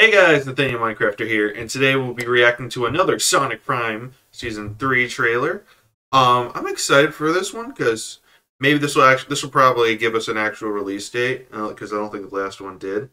Hey guys, Nathaniel Minecrafter here, and today we'll be reacting to another Sonic Prime Season 3 trailer. Um, I'm excited for this one, because maybe this will actually, this will probably give us an actual release date, because uh, I don't think the last one did.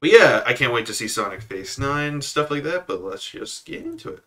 But yeah, I can't wait to see Sonic Phase 9, stuff like that, but let's just get into it.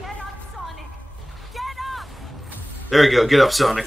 Get up, Sonic! Get up! There we go, get up, Sonic.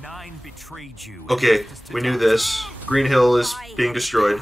Nine betrayed you. Okay, we knew this. Green Hill is being destroyed.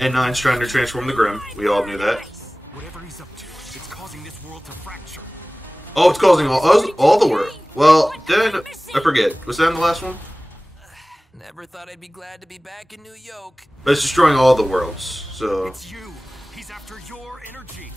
And Nine's trying to transform the Grim. We all knew that. Whatever he's up to, it's causing this world to fracture. Oh, it's causing all all, all the world. Well, then I forget. Was that in the last one? Never thought I'd be glad to be back in New Yoke. But it's destroying all the worlds. So It's you. He's after your energy.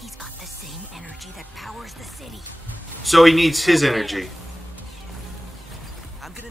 He's got the same energy that powers the city. So he needs his energy.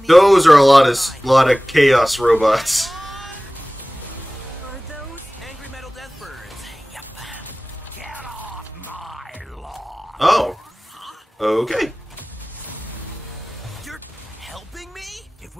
Those are a lot of lot of chaos robots. Oh. Okay. You're helping me?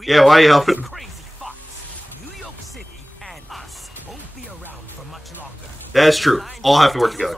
yeah, why are you helping? Crazy fucks, New Yoke City and us won't be around for much longer. That's true. All have to work together.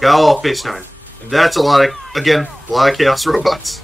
Got all face nine. And that's a lot of again, a lot of chaos robots.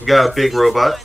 We got a big robot.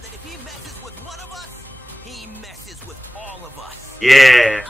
Yeah.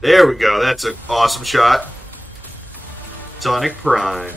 There we go. That's an awesome shot. Sonic Prime.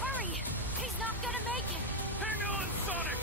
Hurry! He's not gonna make it. Hang on, Sonic.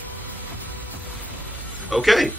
Okay.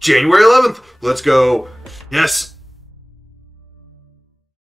January 11th. Let's go. Yes.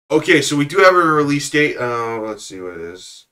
Okay, so we do have a release date. Uh, let's see what it is.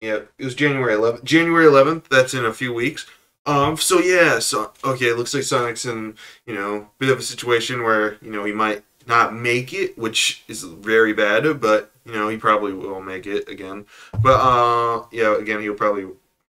Yeah, it was January 11th. January 11th. That's in a few weeks. Um, so yeah, so okay, it looks like Sonic's in, you know, a bit of a situation where, you know, he might not make it, which is very bad, but you know, he probably will make it again. But uh yeah, again he'll probably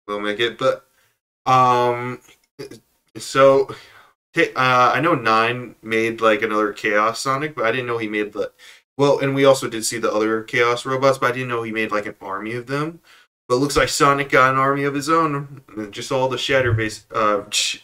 will make it. But um so uh, I know Nine made like another Chaos Sonic, but I didn't know he made the well, and we also did see the other Chaos robots, but I didn't know he made like an army of them. But looks like Sonic got an army of his own. Just all the Shatterverse, uh, jeez,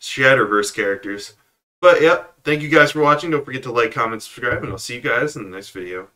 Shatterverse characters. But yep, thank you guys for watching. Don't forget to like, comment, subscribe, and I'll see you guys in the next video.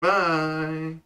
Bye.